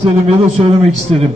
isterim ya da söylemek isterim.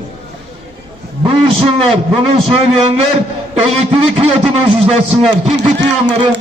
Buyursunlar, bunu söyleyenler elektrik fiyatını ucuzlatsınlar. Kim tutuyor onları?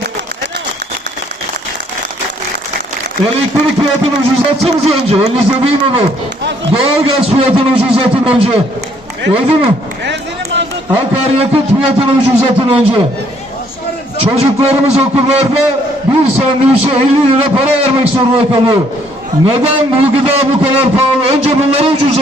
Elektrik fiyatını ucuzlatsanız önce. Elinizde değil mi bu? Doğalgaz fiyatını ucuzlatın önce. Öyle mi? Akaryakıt fiyatını ucuzlatın önce. Çocuklarımız okullarda bir sandviçe 50 lira para vermek zorunda kalıyor. Neden bu gıda bu kadar pahalı? Önce bunları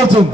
ucuzlatın.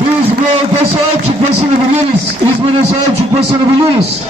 Biz bu halka sahip çıkmasını biliriz. İzmir'e sahip çıkmasını biliriz.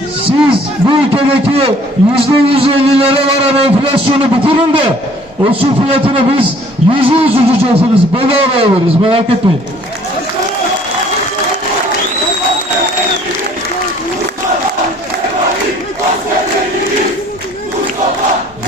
Siz bu ülkedeki yüzde yüz ellilere varan enflasyonu bitirin de o su fiyatını biz yüzde yüz ucuzlatırız. Bedavaya veririz merak etmeyin.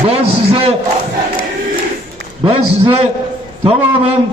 Ben size ben size tamamen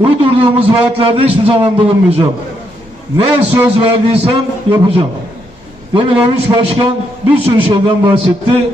uydurduğumuz vaatlerde hiçbir zaman bulunmayacağım. Ne söz verdiysem yapacağım. Demin Övünç Başkan bir sürü şeyden bahsetti.